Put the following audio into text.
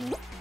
응?